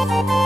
Dime,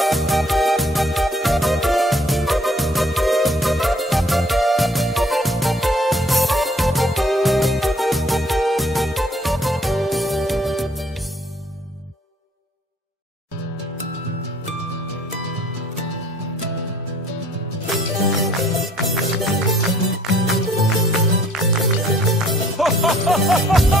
Ha ha ha ha ha!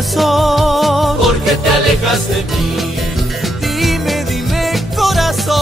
Corazón, ¿Por qué te alejas de mí? dime, dime corazón.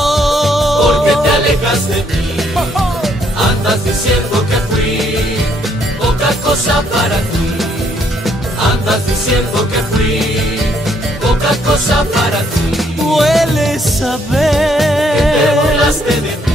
¿Por qué te alejas de mí? Andas diciendo que fui poca cosa para ti. Andas diciendo que fui poca cosa para ti. Te saber, Que te burlaste de mí.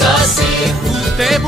así. Te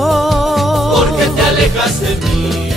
corazón. Porque te alejas de mí.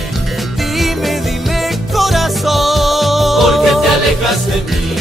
Dime, dime corazón. Porque te alejas de mí.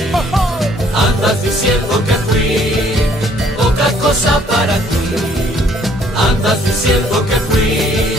Andas diciendo que fui poca cosa para ti. Andas diciendo que fui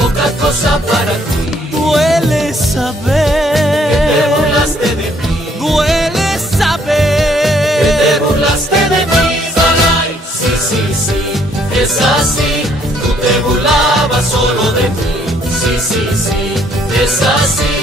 poca cosa para ti. Duele saber que te burlaste de mí. Duele saber que te burlaste de mí. Sí, sí, sí. Es así. Burlabas solo de mí.